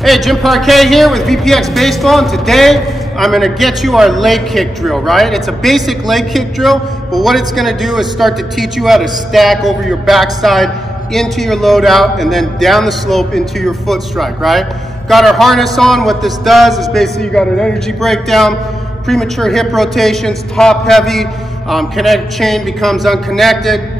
Hey, Jim Parquet here with VPX Baseball, and today I'm gonna get you our leg kick drill, right? It's a basic leg kick drill, but what it's gonna do is start to teach you how to stack over your backside into your loadout and then down the slope into your foot strike, right? Got our harness on. What this does is basically you got an energy breakdown, premature hip rotations, top heavy, um, kinetic chain becomes unconnected,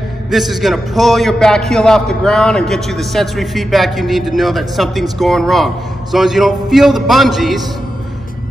this is gonna pull your back heel off the ground and get you the sensory feedback you need to know that something's going wrong. As long as you don't feel the bungees,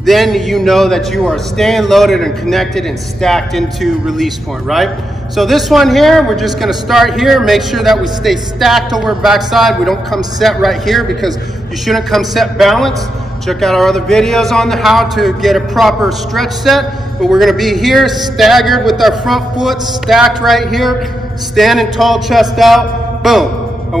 then you know that you are staying loaded and connected and stacked into release point, right? So this one here, we're just gonna start here, make sure that we stay stacked over backside. We don't come set right here because you shouldn't come set balanced. Check out our other videos on the how to get a proper stretch set. But we're gonna be here staggered with our front foot stacked right here standing tall, chest out, boom. And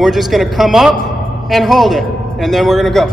we're just gonna come up and hold it. And then we're gonna go.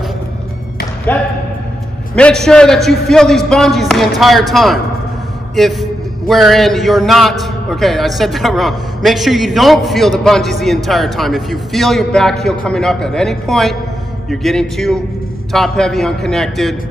Okay? Make sure that you feel these bungees the entire time. If wherein you're not, okay, I said that wrong. Make sure you don't feel the bungees the entire time. If you feel your back heel coming up at any point, you're getting too top heavy, unconnected,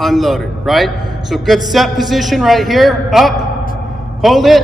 unloaded, right? So good set position right here, up, hold it,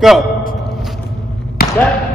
go. Okay?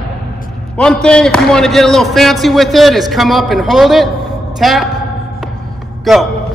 One thing, if you want to get a little fancy with it, is come up and hold it, tap, go.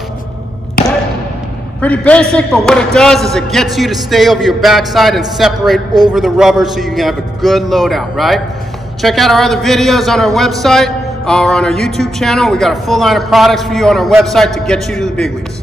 Pretty basic, but what it does is it gets you to stay over your backside and separate over the rubber so you can have a good loadout, right? Check out our other videos on our website or on our YouTube channel. We got a full line of products for you on our website to get you to the big leagues.